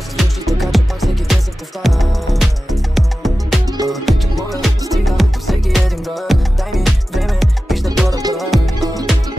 се случи така, че пак всеки ден се повтаря. Че мога да стигна до всеки един брой. Дай ми време и ще бъда брой.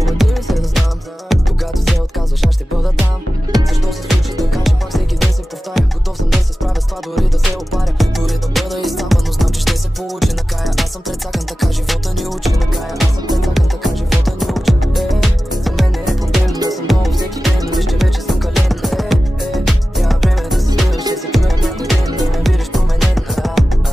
Убеди се да знам Когато се отказваш, аз ще бъда там. Защо се случи така, че пак всеки ден се повтаря? Готов съм да се справя с това, дори да се опаря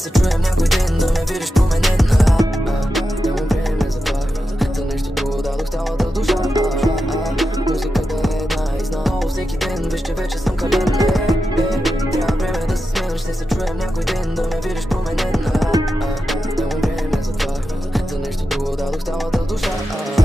се чуем някой ден, да ме видиш променен А, а, нямам време за това. За нещо друго дадох цялата душа. А, а, музиката е една и знам всеки ден, виж, че вече съм кален Е, е, трябва време да се сменя Ще се чуем някой ден, да ме видиш променен А, а, нямам време за това. За нещо друго дадох цялата душа. А, а,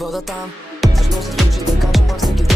бъда там. Се случи така, че пак всеки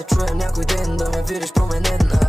се чуем някой ден, да ме видиш променен